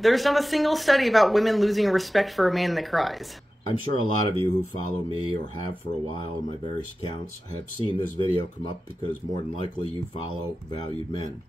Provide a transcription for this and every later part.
There's not a single study about women losing respect for a man that cries. I'm sure a lot of you who follow me or have for a while in my various accounts have seen this video come up because more than likely you follow valued men.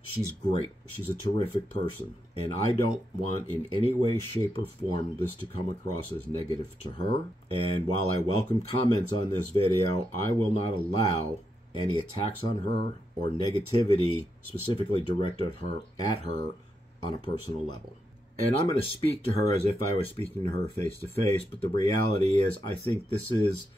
She's great. She's a terrific person. And I don't want in any way, shape, or form this to come across as negative to her. And while I welcome comments on this video, I will not allow any attacks on her or negativity specifically directed her at her on a personal level. And I'm going to speak to her as if I was speaking to her face to face, but the reality is I think this is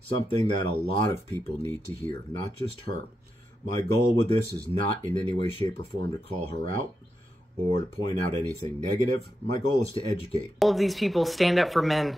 something that a lot of people need to hear, not just her. My goal with this is not in any way, shape, or form to call her out or to point out anything negative. My goal is to educate. All of these people stand up for men,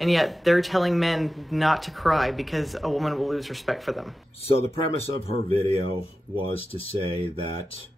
and yet they're telling men not to cry because a woman will lose respect for them. So, the premise of her video was to say that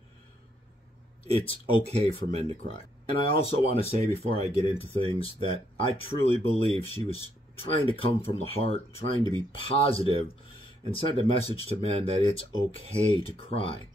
it's okay for men to cry. And I also want to say before I get into things that I truly believe she was trying to come from the heart, trying to be positive, and send a message to men that it's okay to cry.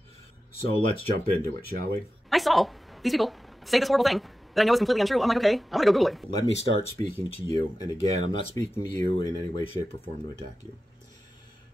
So let's jump into it, shall we? I saw these people say this horrible thing that I know is completely untrue. I'm like, okay, I'm gonna go Google it. Let me start speaking to you. And again, I'm not speaking to you in any way, shape, or form to attack you.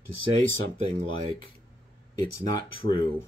To say something like it's not true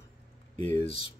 is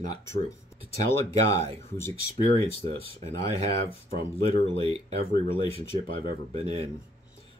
not true. To tell a guy who's experienced this, and I have from literally every relationship I've ever been in,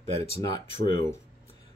that it's not true,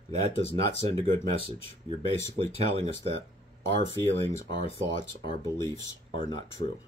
that does not send a good message. You're basically telling us that our feelings, our thoughts, our beliefs are not true.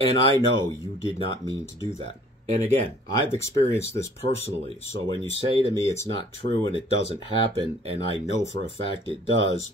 And I know you did not mean to do that. And again, I've experienced this personally. So when you say to me it's not true and it doesn't happen, and I know for a fact it does,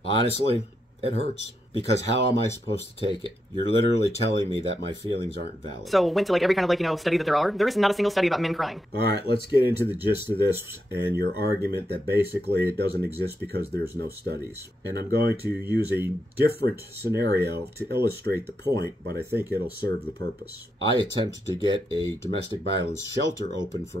honestly, it hurts because how am I supposed to take it? You're literally telling me that my feelings aren't valid. So went to like every kind of like, you know, study that there are. There is not a single study about men crying. All right, let's get into the gist of this and your argument that basically it doesn't exist because there's no studies. And I'm going to use a different scenario to illustrate the point, but I think it'll serve the purpose. I attempted to get a domestic violence shelter open for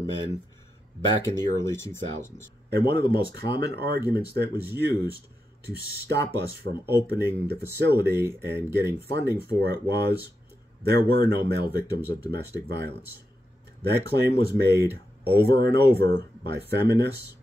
men back in the early 2000s. And one of the most common arguments that was used to stop us from opening the facility and getting funding for it was there were no male victims of domestic violence. That claim was made over and over by feminists,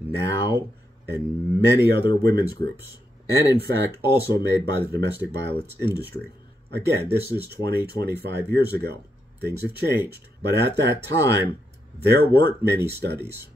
NOW, and many other women's groups, and in fact also made by the domestic violence industry. Again, this is 20, 25 years ago. Things have changed. But at that time, there weren't many studies.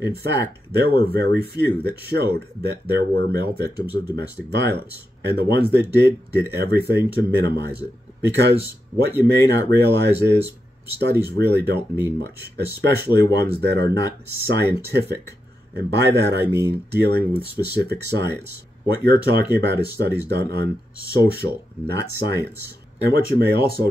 In fact, there were very few that showed that there were male victims of domestic violence. And the ones that did, did everything to minimize it. Because what you may not realize is studies really don't mean much, especially ones that are not scientific. And by that I mean dealing with specific science. What you're talking about is studies done on social, not science. And what you may also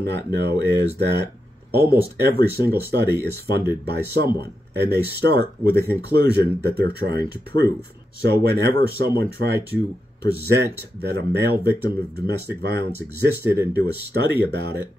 not know is that almost every single study is funded by someone and they start with a conclusion that they're trying to prove. So whenever someone tried to present that a male victim of domestic violence existed and do a study about it,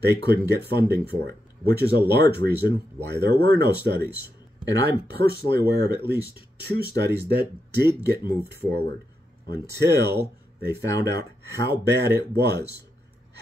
they couldn't get funding for it, which is a large reason why there were no studies. And I'm personally aware of at least two studies that did get moved forward until they found out how bad it was,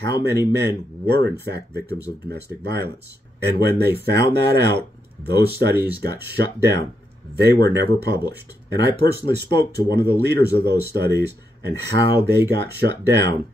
how many men were in fact victims of domestic violence. And when they found that out, those studies got shut down. They were never published. And I personally spoke to one of the leaders of those studies and how they got shut down,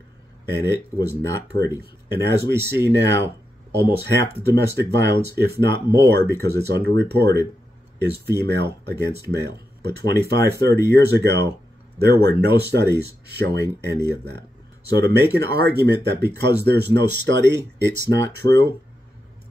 and it was not pretty. And as we see now, almost half the domestic violence, if not more, because it's underreported, is female against male. But 25, 30 years ago, there were no studies showing any of that. So to make an argument that because there's no study, it's not true,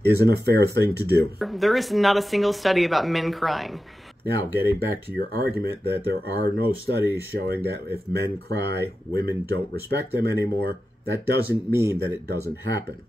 isn't a fair thing to do. There is not a single study about men crying. Now, getting back to your argument that there are no studies showing that if men cry, women don't respect them anymore, that doesn't mean that it doesn't happen.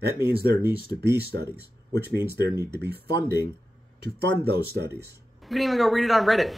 That means there needs to be studies, which means there need to be funding to fund those studies. You can even go read it on Reddit.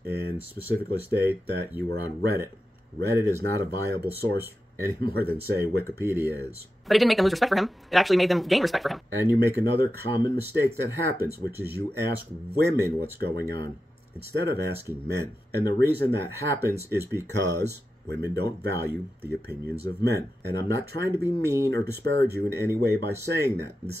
And specifically state that you were on Reddit. Reddit is not a viable source any more than, say, Wikipedia is. But it didn't make them lose respect for him. It actually made them gain respect for him. And you make another common mistake that happens, which is you ask women what's going on instead of asking men. And the reason that happens is because Women don't value the opinions of men. And I'm not trying to be mean or disparage you in any way by saying that. This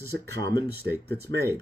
is a common mistake that's made.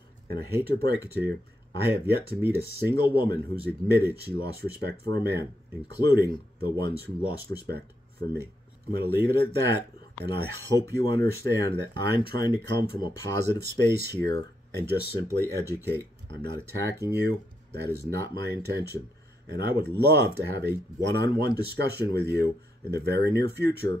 And I hate to break it to you, I have yet to meet a single woman who's admitted she lost respect for a man, including the ones who lost respect for me. I'm going to leave it at that, and I hope you understand that I'm trying to come from a positive space here and just simply educate. I'm not attacking you. That is not my intention. And I would love to have a one on one discussion with you in the very near future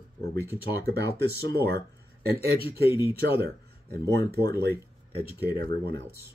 where we can talk about this some more and educate each other. And more importantly, educate everyone else.